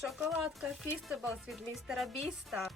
Шоколадка Feastables від містера Біста.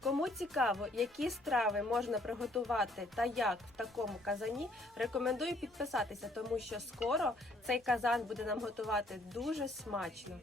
Кому цікаво, які страви можна приготувати та як в такому казані, рекомендую підписатися, тому що скоро цей казан буде нам готувати дуже смачно.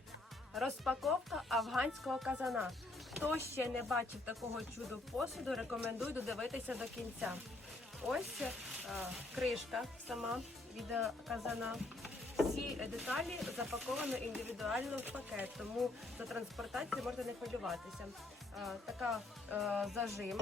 Розпаковка афганського казана. Хто ще не бачив такого чуду посуду, рекомендую додивитися до кінця. Ось е, кришка сама від е, казана. Запаковано індивідуально в пакет, тому за транспортацію можна не хвилюватися. Е, така е, зажим.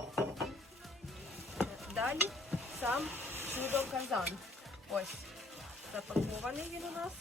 Далі сам чудо казан. Ось запакований він у нас.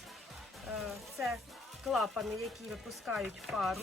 Е, Це клапани, які випускають пару,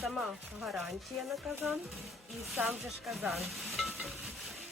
сама гарантія на казан і сам же ж казан.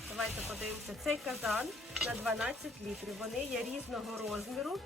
Давайте подивимося. Цей казан на 12 літрів. Вони є різного розміру.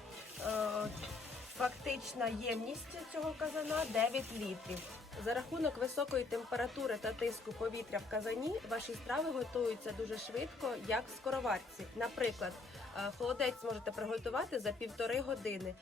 Е, ємність цього казана 9 літрів. За рахунок високої температури та тиску повітря в казані ваші страви готуються дуже швидко, як в скороварці. Наприклад, е, холодець можете приготувати за півтори години.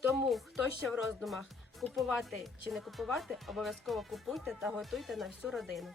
Тому хто ще в роздумах купувати чи не купувати, обов'язково купуйте та готуйте на всю родину.